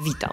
Witam.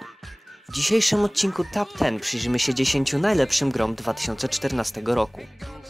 W dzisiejszym odcinku Top 10 przyjrzymy się 10 najlepszym grom 2014 roku.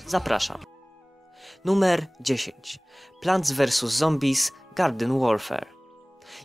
Zapraszam. Numer 10. Plants vs. Zombies Garden Warfare.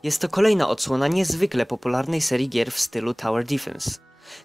Jest to kolejna odsłona niezwykle popularnej serii gier w stylu Tower Defense.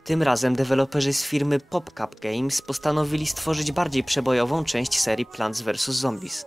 Tym razem deweloperzy z firmy PopCap Games postanowili stworzyć bardziej przebojową część serii Plants vs. Zombies.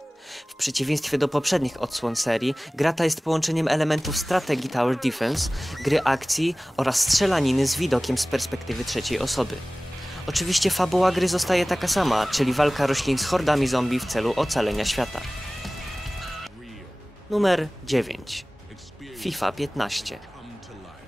W przeciwieństwie do poprzednich odsłon serii, gra ta jest połączeniem elementów strategii Tower Defense, gry akcji oraz strzelaniny z widokiem z perspektywy trzeciej osoby. Oczywiście fabuła gry zostaje taka sama, czyli walka roślin z hordami zombie w celu ocalenia świata. Numer 9. FIFA 15.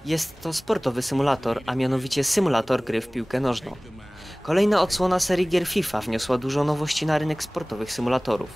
Jest to sportowy symulator, a mianowicie symulator gry w piłkę nożną. Kolejna odsłona serii gier FIFA wniosła dużo nowości na rynek sportowych symulatorów.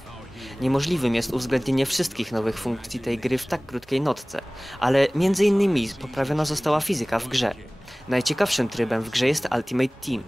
Niemożliwym jest uwzględnienie wszystkich nowych funkcji tej gry w tak krótkiej notce, ale między innymi poprawiona została fizyka w grze. Najciekawszym trybem w grze jest Ultimate Team,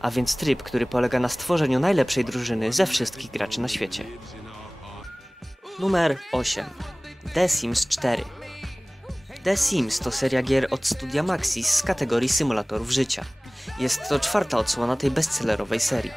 a więc tryb, który polega na stworzeniu najlepszej drużyny ze wszystkich graczy na świecie. Numer 8. The Sims 4. The Sims to seria gier od studia Maxis z kategorii symulatorów życia. Jest to czwarta odsłona tej bestsellerowej serii.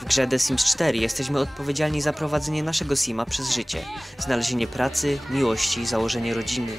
W grze The Sims 4 jesteśmy odpowiedzialni za prowadzenie naszego Sima przez życie, znalezienie pracy, miłości, założenie rodziny.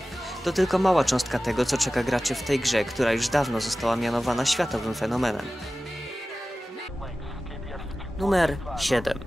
To tylko mała cząstka tego, co czeka graczy w tej grze, która już dawno została mianowana światowym fenomenem. Numer 7.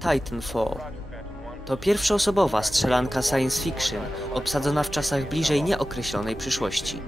Titanfall. To pierwszoosobowa strzelanka science fiction, obsadzona w czasach bliżej nieokreślonej przyszłości.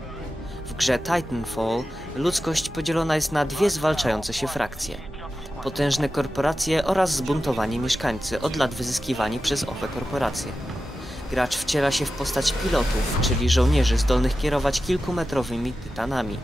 W grze Titanfall ludzkość podzielona jest na dwie zwalczające się frakcje. Potężne korporacje oraz zbuntowani mieszkańcy, od lat wyzyskiwani przez owe korporacje. Gracz wciela się w postać pilotów, czyli żołnierzy zdolnych kierować kilkumetrowymi tytanami.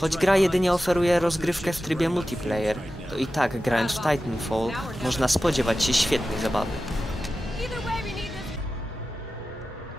Choć gra jedynie oferuje rozgrywkę w trybie multiplayer, to i tak grając w Titanfall można spodziewać się świetnej zabawy.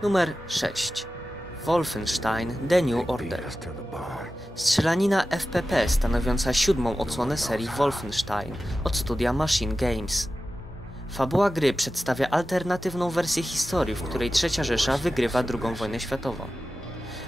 Numer 6. Wolfenstein The New Order. Strzelanina FPP stanowiąca siódmą odsłonę serii Wolfenstein od studia Machine Games. Fabuła gry przedstawia alternatywną wersję historii, w której Trzecia Rzesza wygrywa II wojnę światową.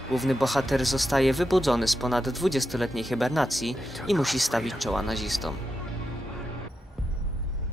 Główny bohater zostaje wybudzony z ponad 20-letniej hibernacji i musi stawić czoła nazistom.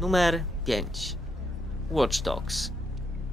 Numer 5. Watch Dogs.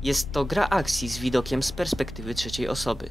Jest to gra akcji z widokiem z perspektywy trzeciej osoby.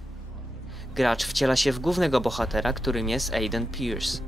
Gracz wciela się w głównego bohatera, którym jest Aiden Pierce.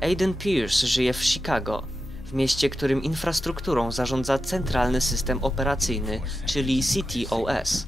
Aiden Pierce żyje w Chicago, w mieście, którym infrastrukturą zarządza centralny system operacyjny, czyli CTOS.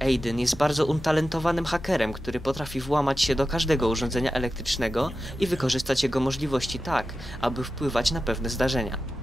Aiden jest bardzo utalentowanym hakerem, który potrafi włamać się do każdego urządzenia elektrycznego i wykorzystać jego możliwości tak, aby wpływać na pewne zdarzenia.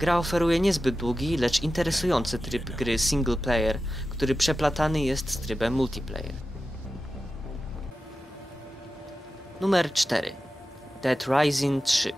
Gra oferuje niezbyt długi, lecz interesujący tryb gry single player, który przeplatany jest z trybem multiplayer. Numer 4. Dead Rising 3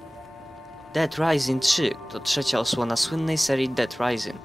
Dead Rising 3 to trzecia osłona słynnej serii Dead Rising.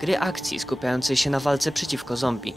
Gry akcji skupiającej się na walce przeciwko zombie.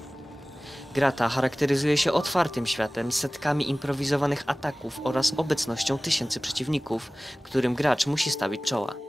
Gra ta charakteryzuje się otwartym światem, setkami improwizowanych ataków oraz obecnością tysięcy przeciwników, którym gracz musi stawić czoła.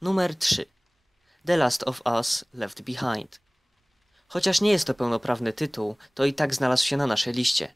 Numer 3. The Last of Us Left Behind. Chociaż nie jest to pełnoprawny tytuł, to i tak znalazł się na naszej liście.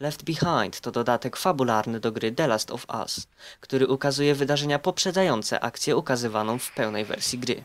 Left Behind to dodatek fabularny do gry The Last of Us, który ukazuje wydarzenia poprzedzające akcję ukazywaną w pełnej wersji gry.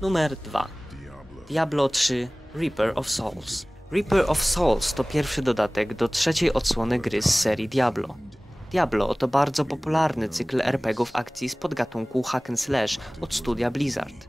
Numer 2. Diablo 3 Reaper of Souls. Reaper of Souls to pierwszy dodatek do trzeciej odsłony gry z serii Diablo. Diablo to bardzo popularny cykl RPGów akcji z podgatunku hack and slash od studia Blizzard.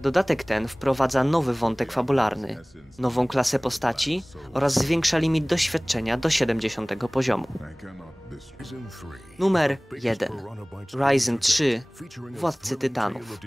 Dodatek ten wprowadza nowy wątek fabularny, nową klasę postaci oraz zwiększa limit doświadczenia do 70 poziomu. Numer 1. Ryzen 3 Władcy Tytanów.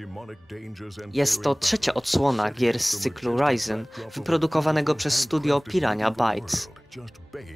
Jest to trzecia odsłona gier z cyklu Ryzen wyprodukowanego przez studio Piranha Bytes.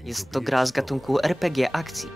Jest to gra z gatunku RPG akcji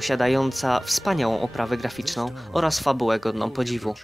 posiadająca wspaniałą oprawę graficzną oraz fabułę godną podziwu.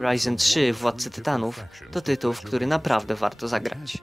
Ryzen 3 Władcy Tytanów to tytuł, w który naprawdę warto zagrać.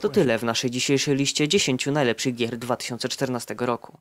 To tyle w naszej dzisiejszej liście 10 najlepszych gier 2014 roku.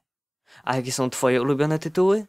A jakie są Twoje ulubione tytuły?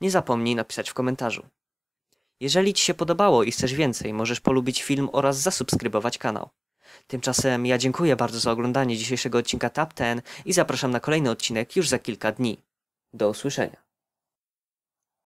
Nie zapomnij napisać w komentarzu. Jeżeli Ci się podobało i chcesz więcej, możesz polubić film oraz zasubskrybować kanał. Tymczasem ja dziękuję bardzo za oglądanie dzisiejszego odcinka Top 10 i zapraszam na kolejny odcinek już za kilka dni. Do usłyszenia.